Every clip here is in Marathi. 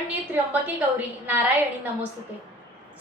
मी त्र्यंबके गौरी नारायणी नमोस्तुते.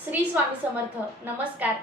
श्री स्वामी समर्थ नमस्कार.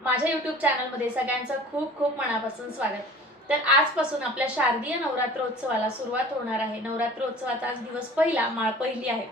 माझ्या यूट्यूब चॅनलमध्ये सगळ्यांचं खूप खूप मनापासून स्वागत. तर आजपासून आपल्या शारदीय नवरात्रोत्सवाला सुरुवात होणार आहे. नवरात्रोत्सवाचा आज दिवस पहिला माळ पहिली आहे.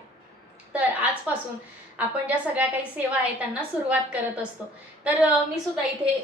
तर आजपासून आपण ज्या सगळ्या काही सेवा आहे त्यांना सुरुवात करत असतो. तर मी सुद्धा इथे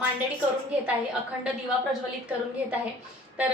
मांडणी करून घेत आहे अखंड दिवा प्रज्वलित करून घेत आहे. तर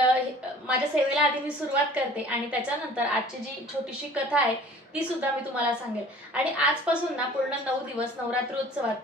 माझ्या सेवेला आधी मी सुरुवात करते आणि त्याच्यानंतर आजची जी छोटीशी कथा आहे ती सुद्धा मी तुम्हाला सांगेल. आणि आजपासून ना पूर्ण नऊ दिवस नवरात्रोत्सवात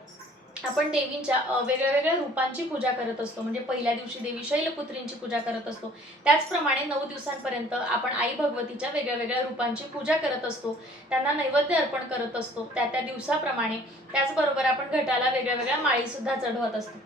आपण देवींच्या वेगळ्या वेगळ्या रूपांची पूजा करत असतो. म्हणजे पहिल्या दिवशी देवी शैलपुत्रींची पूजा करत असतो. त्याचप्रमाणे नऊ दिवसांपर्यंत आपण आई भगवतीच्या वेगळ्या वेगळ्या रूपांची पूजा करत असतो. त्यांना नैवेद्य अर्पण करत असतो. त्या त्या दिवसाप्रमाणे. त्याचबरोबर आपण घटाला वेगळ्या वेगळ्या माळी सुद्धा चढवत असतो.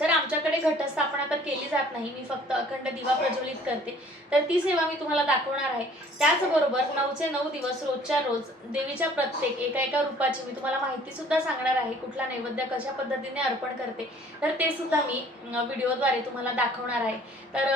तर आमच्याकडे घटस्थापना तर केली जात नाही. मी फक्त अखंड दिवा प्रज्वलित करते. तर ती सेवा मी तुम्हाला दाखवणार आहे. त्याचबरोबर नऊचे नऊ दिवस रोजच्या रोज देवीच्या प्रत्येक एका एका रूपाची मी तुम्हाला माहिती सुद्धा सांगणार आहे कुठला नैवेद्य कशा पद्धतीने अर्पण करते. तर ते सुद्धा मी व्हिडिओद्वारे तुम्हाला दाखवणार आहे. तर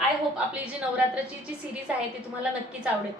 आय होप आपली जी नवरात्राची जी सिरीज आहे ती तुम्हाला नक्कीच आवडेल.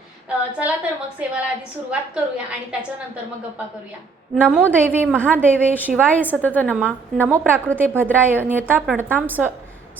चला तर मग सेवाला आधी सुरुवात करूया आणि त्याच्यानंतर मग गप्पा करूया. नमो देवी महादेवे शिवाय सतत नमा नमो प्राकृते भद्राय नेता प्रणताम स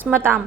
स्मताम.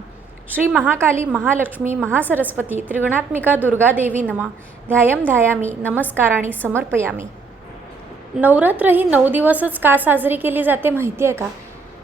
श्री महाकाली महालक्ष्मी महासरस्वती त्रिगुणात्मिका दुर्गा देवी नमा ध्यायम ध्यायामी नमस्काराणी समर्पयामी. नवरात्र ही नऊ दिवसच का साजरी केली जाते माहिती आहे का?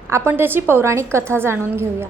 आपण त्याची पौराणिक कथा जाणून घेऊया.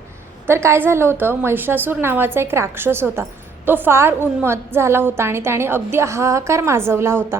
तर काय झालं होतं महिषासूर नावाचा एक राक्षस होता. तो फार उन्मत झाला होता आणि त्याने अगदी हाहाकार माजवला होता.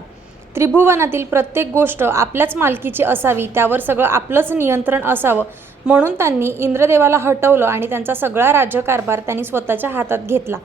त्रिभुवनातील प्रत्येक गोष्ट आपल्याच मालकीची असावी त्यावर सगळं आपलंच नियंत्रण असावं म्हणून त्यांनी इंद्रदेवाला हटवलं आणि त्यांचा सगळा राज्यकारभार त्यांनी स्वतःच्या हातात घेतला.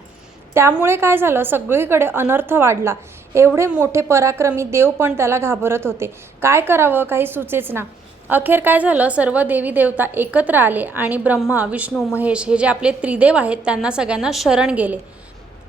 त्यामुळे काय झालं? सगळीकडे अनर्थ वाढला. एवढे मोठे पराक्रमी देव पण त्याला घाबरत होते. काय करावं? काही सुचेच ना. अखेर काय झालं? सर्व देवी देवता एकत्र आले आणि ब्रह्मा विष्णू महेश हे जे आपले त्रिदेव आहेत त्यांना सगळ्यांना शरण गेले.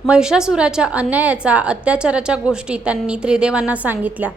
महिषासुराच्या अन्यायाचा अत्याचाराच्या गोष्टी त्यांनी त्रिदेवांना सांगितल्या.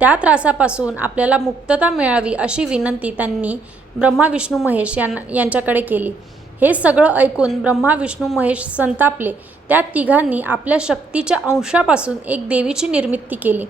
त्या त्रासापासून आपल्याला मुक्तता मिळावी अशी विनंती त्यांनी ब्रह्मा विष्णू महेश यांना यांच्याकडे केली. हे सगळं ऐकून ब्रह्मा विष्णू महेश संतापले. त्या तिघांनी आपल्या शक्तीच्या अंशापासून एक देवीची निर्मिती केली.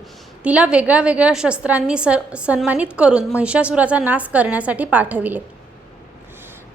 तिला वेगळ्या वेगळ्या शस्त्रांनी स सन्मानित करून महिषासुराचा नाश करण्यासाठी पाठविले.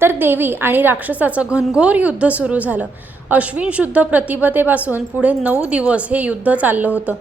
तर देवी आणि राक्षसाचं घनघोर युद्ध सुरू झालं. अश्विन शुद्ध प्रतिपदेपासून पुढे नऊ दिवस हे युद्ध चाललं होतं.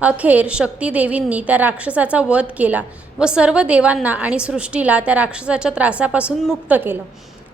अखेर शक्तीदेवींनी त्या राक्षसाचा वध केला व सर्व देवांना आणि सृष्टीला त्या राक्षसाच्या त्रासापासून मुक्त केलं.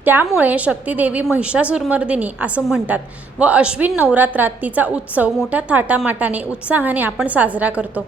त्यामुळे शक्तीदेवी महिषासुरमर्दिनी असं म्हणतात व अश्विन नवरात्रात तिचा उत्सव मोठ्या थाटामाटाने उत्साहाने आपण साजरा करतो.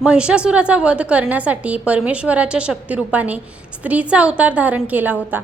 महिषासुराचा वध करण्यासाठी परमेश्वराच्या शक्तिरूपाने स्त्रीचा अवतार धारण केला होता.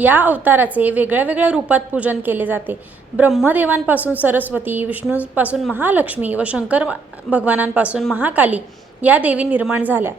या अवताराचे वेगळ्या वेगळ्या रूपात पूजन केले जाते. ब्रह्मदेवांपासून सरस्वती विष्णूपासून महालक्ष्मी व शंकर भगवानांपासून महाकाली या देवी निर्माण झाल्या.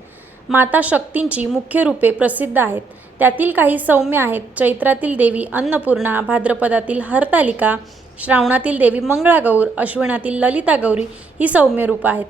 माता शक्तींची मुख्य रूपे प्रसिद्ध आहेत. त्यातील काही सौम्य आहेत. चैत्रातील देवी अन्नपूर्णा भाद्रपदातील हरतालिका श्रावणातील देवी मंगळागौर अश्विनातील ललिता गौरी ही सौम्य रूपं आहेत.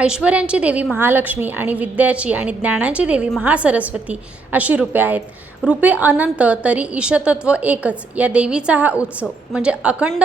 ऐश्वर्यांची देवी महालक्ष्मी आणि विद्याची आणि ज्ञानाची देवी महासरस्वती अशी रूपे आहेत. रूपे अनंत तरी ईशतत्व एकच. या देवीचा हा उत्सव म्हणजे अखंड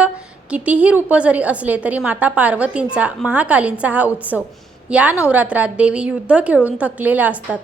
कितीही रूपं जरी असले तरी माता पार्वतींचा महाकालींचा हा उत्सव. या नवरात्रात देवी युद्ध खेळून थकलेल्या असतात.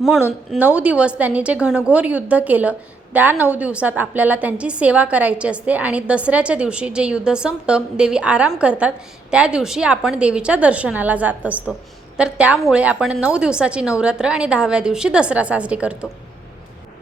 म्हणून नऊ दिवस त्यांनी जे घनघोर युद्ध केलं त्या नऊ दिवसात आपल्याला त्यांची सेवा करायची असते आणि दसऱ्याच्या दिवशी जे युद्ध संपतं देवी आराम करतात त्या दिवशी आपण देवीच्या दर्शनाला जात असतो. तर त्यामुळे आपण नऊ दिवसाची नवरात्र आणि दहाव्या दिवशी दसरा साजरी करतो.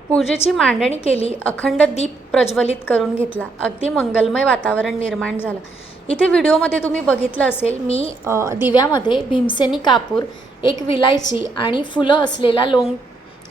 पूजेची मांडणी केली अखंड दीप प्रज्वलित करून घेतला. अगदी मंगलमय वातावरण निर्माण झालं. इथे व्हिडिओमध्ये तुम्ही बघितलं असेल मी दिव्यामध्ये भीमसेनी कापूर एक विलायची आणि फुलं असलेला लोंग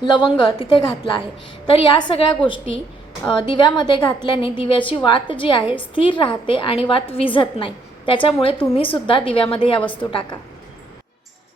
लवंग तिथे घातला आहे. तर या सगळ्या गोष्टी दिव्यामध्ये घातल्याने दिव्याची वात जी आहे स्थिर राहते आणि वात विझत नाही. त्याच्यामुळे तुम्हीसुद्धा दिव्यामध्ये या वस्तू टाका.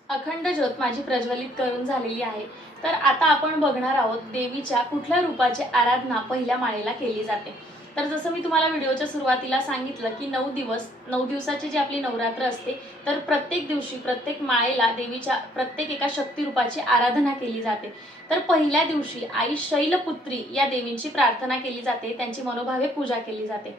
अखंड ज्योत माझी प्रज्वलित करून झालेली आहे. तर आता आपण बघणार आहोत देवीच्या कुठल्या रूपाची आराधना पहिल्या माळेला केली जाते. तर जसं मी तुम्हाला व्हिडिओच्या सुरुवातीला सांगितलं की नऊ दिवस नऊ दिवसाची जी आपली नवरात्र असते तर प्रत्येक दिवशी प्रत्येक माळेला देवीच्या प्रत्येक एका शक्तिरूपाची आराधना केली जाते. तर पहिल्या दिवशी आई शैलपुत्री या देवींची प्रार्थना केली जाते त्यांची मनोभावे पूजा केली जाते.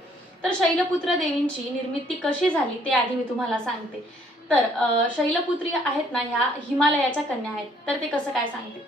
तर शैलपुत्र देवींची निर्मिती कशी झाली ते आधी मी तुम्हाला सांगते. तर शैलपुत्री आहेत ना ह्या हिमालयाच्या कन्या आहेत. तर ते कसं काय सांगते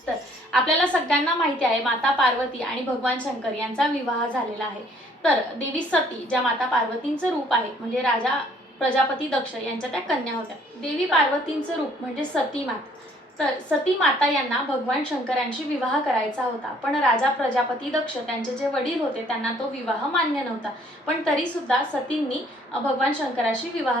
तर आपल्याला सगळ्यांना माहिती आहे माता पार्वती आणि भगवान शंकर यांचा विवाह झालेला आहे. तर देवी सती ज्या माता पार्वतींचं रूप आहे म्हणजे राजा प्रजापती दक्ष यांच्या त्या कन्या होत्या. देवी पार्वतींचं रूप म्हणजे सती माता. तर सती माता यांना भगवान शंकरांशी विवाह करायचा होता. पण राजा प्रजापती दक्ष त्यांचे जे वडील होते त्यांना तो विवाह मान्य नव्हता. पण तरी सुद्धा सतींनी भगवान शंकराशी विवाह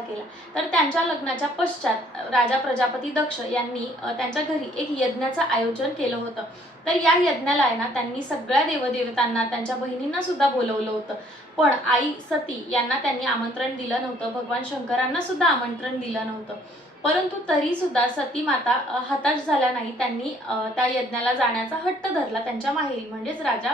केला. तर त्यांच्या लग्नाच्या पश्चात राजा प्रजापती दक्ष यांनी त्यांच्या घरी एक यज्ञाचं आयोजन केलं होतं. तर या यज्ञाला आहे ना त्यांनी सगळ्या देवदेवतांना त्यांच्या बहिणींना सुद्धा बोलवलं होतं. पण आई सती यांना त्यांनी आमंत्रण दिलं नव्हतं. भगवान शंकरांना सुद्धा आमंत्रण दिलं नव्हतं. परंतु तरी सुद्धा सती माता हताश झाल्या नाही. त्यांनी त्या यज्ञाला जाण्याचा हट्ट धरला त्यांच्या माहेरी म्हणजेच राजा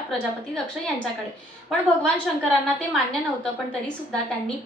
प्रजापती दक्ष यांच्याकडे. पण भगवान शंकरांना ते मान्य नव्हतं पण तरी सुद्धा त्यांनी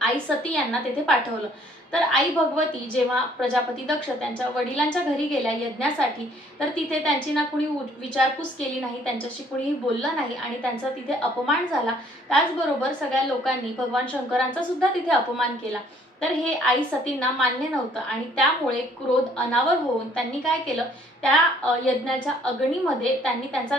आई सती यांना तेथे पाठवलं. तर आई भगवती जेव्हा प्रजापती दक्ष त्यांच्या वडिलांच्या घरी गेल्या यज्ञासाठी तर तिथे त्यांची ना कुणी उ- विचारपूस केली नाही त्यांच्याशी कुणीही बोललं नाही आणि त्यांचा तिथे अपमान झाला. त्याचबरोबर सगळ्या लोकांनी भगवान शंकरांचा सुद्धा तिथे अपमान केला. तर हे आई सतींना मान्य नव्हतं. आणि त्यामुळे क्रोध अनावर होऊन त्यांनी काय केलं? त्या यज्ञाच्या अग्नीमध्ये त्यांनी त्यांचा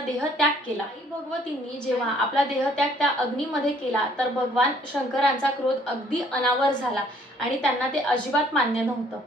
देह त्याग केला. आई भगवतींनी जेव्हा आपला देहत्याग त्या अग्नीमध्ये केला तर भगवान शंकरांचा क्रोध अगदी अनावर झाला आणि त्यांना ते अजिबात मान्य नव्हतं.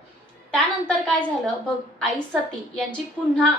त्यानंतर काय झालं? भग आई सती यांची पुन्हा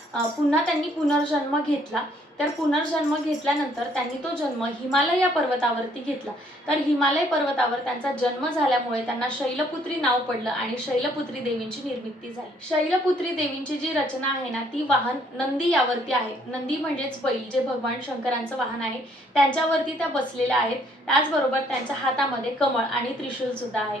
पुन्हा त्यांनी पुनर्जन्म घेतला. तर पुनर्जन्म घेतल्यानंतर त्यांनी तो जन्म हिमालय पर्वतावरती घेतला. तर हिमालय पर्वतावर त्यांचा जन्म झाल्यामुळे त्यांना शैलपुत्री नाव पडलं आणि शैलपुत्री देवींची निर्मिती झाली. शैलपुत्री देवींची जी रचना आहे ना ती वाहन नंदी यावरती आहे. नंदी म्हणजेच बैल जे भगवान शंकरांचं वाहन आहे त्यांच्यावरती त्या बसलेल्या आहेत. त्याचबरोबर त्यांच्या हातामध्ये कमळ आणि त्रिशूल सुद्धा आहे.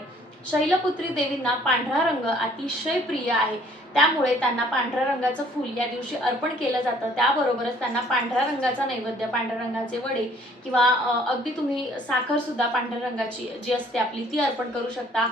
शैलपुत्री देवींना पांढरा रंग अतिशय प्रिय आहे. त्यामुळे त्यांना पांढऱ्या रंगाचं फूल या दिवशी अर्पण केलं जातं. त्याबरोबरच त्यांना पांढऱ्या रंगाचा नैवेद्य पांढऱ्या रंगाचे वडे किंवा अगदी तुम्ही साखरसुद्धा पांढऱ्या रंगाची जी असते आपली ती अर्पण करू शकता.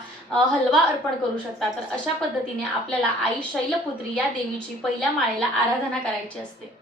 हलवा अर्पण करू शकता. तर अशा पद्धतीने आपल्याला आई शैलपुत्री या देवीची पहिल्या माळेला आराधना करायची असते.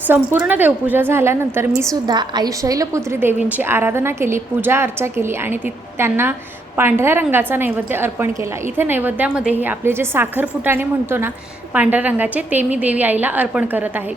संपूर्ण देवपूजा झाल्यानंतर मी सुद्धा आई शैलपुत्री देवींची आराधना केली पूजा अर्चा केली आणि ती त्यांना पांढऱ्या रंगाचा नैवेद्य अर्पण केला. इथे नैवेद्यामध्ये हे आपले जे साखर फुटाणे म्हणतो ना पांढऱ्या रंगाचे ते मी देवी आईला अर्पण करत आहे.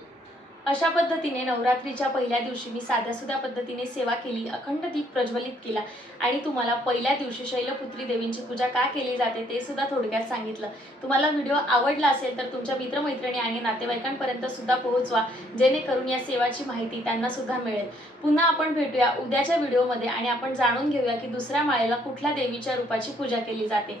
नवरात्रीच्या पहिल्या दिवशी मी साध्या सुध्या पद्धतीने सेवा केली अखंड दीप प्रज्वलित केला. आणि तुम्हाला पहिल्या दिवशी शैलपुत्री देवींची पूजा का केली जाते ते सुद्धा थोडक्यात सांगितलं. तुम्हाला व्हिडिओ आवडला असेल तर तुमच्या मित्रमैत्रिणी आणि नातेवाईकांपर्यंत सुद्धा पोहोचवा. जेणेकरून या सेवाची माहिती त्यांना सुद्धा मिळेल. पुन्हा आपण भेटूया उद्याच्या व्हिडिओमध्ये आणि आपण जाणून घेऊया की दुसऱ्या माळेला कुठल्या देवीच्या रूपाची पूजा केली जाते.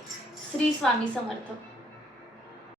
श्री स्वामी समर्थ.